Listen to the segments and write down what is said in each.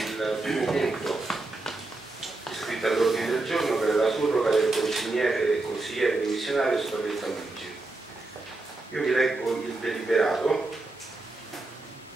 il primo punto iscritto all'ordine del giorno per la surroga del consigliere, consigliere dimissionario Spalletta Luigi. Io vi leggo il deliberato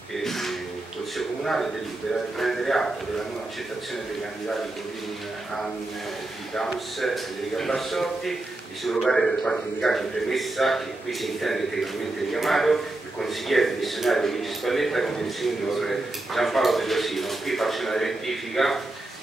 che il Consiglio Comunale delibera di prendere atto della non accettazione dei candidati Corinne Anne Vitams e Federica Bassotti di surrogare per quanto indicato in premessa che qui si intende integralmente richiamato consigliere dimissionario Luigi Spalletta con il signor Giampaolo Pelosino. Qui faccio una rettifica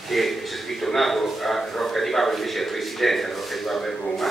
che c'è scritto nato a Rocca di Papa invece è residente a Rocca di Papa a Roma,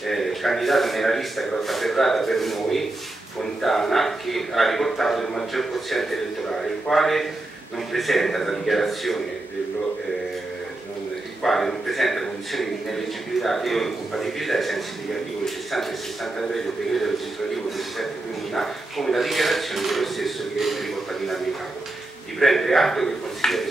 eh, candidato nella lista Grottaferrata per noi, Fontana, che ha riportato il maggior quoziente elettorale, il quale non presenta la dichiarazione dello, eh, non, il quale non presenta condizioni di ineleggibilità e o incompatibilità ai sensi degli articoli 60 e 63 del decreto legislativo 17.2000 come la dichiarazione dello stesso che è riportato in allegato di prendere atto che il consigliere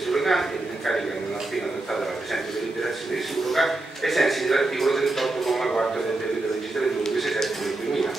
surrogante in carica non appena adottata la presente deliberazione di surroga ai sensi dell'articolo 38,4 del decreto legislativo 267 del 2000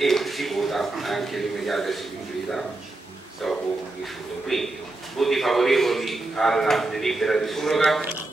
e si vota anche l'immediata eseguibilità dopo il voto. Quindi voti favorevoli alla delibera di surroga?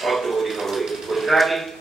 Otto voti favorevoli, contrari?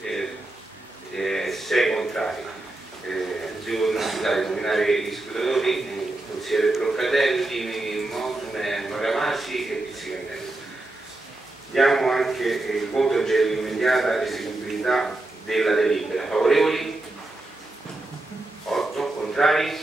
Eh, eh, 6 contrari. Eh, necessitare di nominare gli scrutatori, eh, consigliere Broccatelli, Mosme, Moramasi e Pizzicanello. Diamo anche il voto di immediata eseguibilità della delibera. Favorevoli? 8 contrari?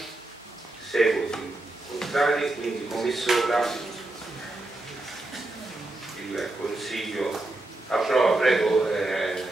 6 voti contrari, quindi come sopra il Consiglio approva, prego eh,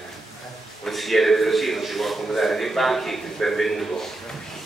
consigliere Pedrosino ci può accomodare nei banchi, benvenuto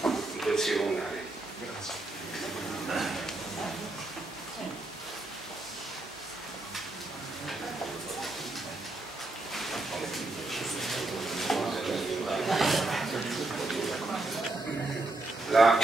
in Consiglio Comunale. La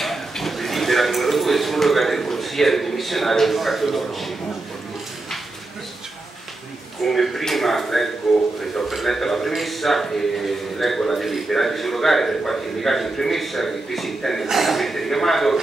delibera numero 2 surroga del consigliere dimissionario Riccardo Dolci. Come prima leggo, do per letta la premessa e leggo la delibera di surrogare per quanto indicato in premessa che qui si intende completamente richiamato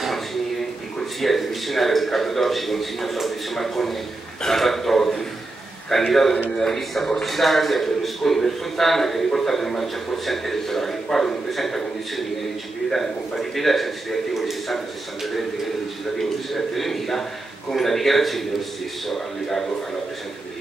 il consigliere dimissionario Riccardo Dolci con il signor Fabrizio Marconi Natattoti candidato nella lista Forza Italia Berlusconi per Fontana che ha riportato il maggior quoziente elettorale, il quale non presenta condizioni di ineleggibilità e incompatibilità ai sensi degli articoli 60 e 63 del decreto legislativo 17 2000 come la dichiarazione dello stesso allegato alla presente delibera.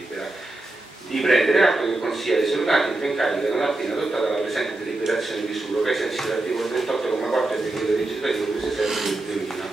Di prendere atto che il consigliere surrogante entra in carica non appena adottata la presente deliberazione di surroga ai sensi dell'articolo 38,4 del decreto legislativo 17 2000.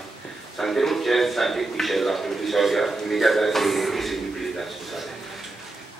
Santa l'urgenza e qui c'è la provvisoria immediata eseguibilità, scusate.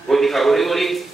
Voti favorevoli?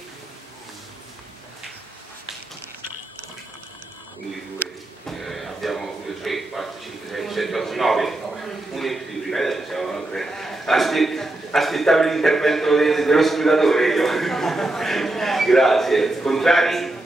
Quindi due, eh, abbiamo 2, 3, 4, 5, 6, 7, 8, 9, uno in più, prima adesso siamo 3. Aspe aspettavo l'intervento de dello scrutatore io. Grazie. Contrari?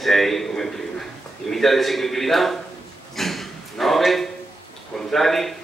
6 come prima. Immediata eseguibilità? 9. Contrari?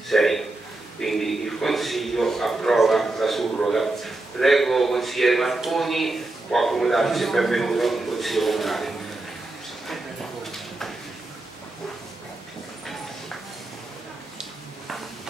6 quindi il Consiglio approva la surroga. Prego consigliere Marconi, può accomodarsi, è benvenuto in Consiglio Comunale.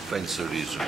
fai il sorriso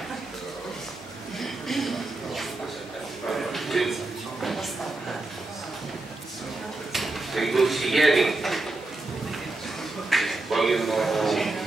i consiglieri? Vogliono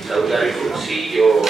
salutare il consiglio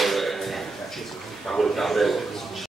facoltà eh,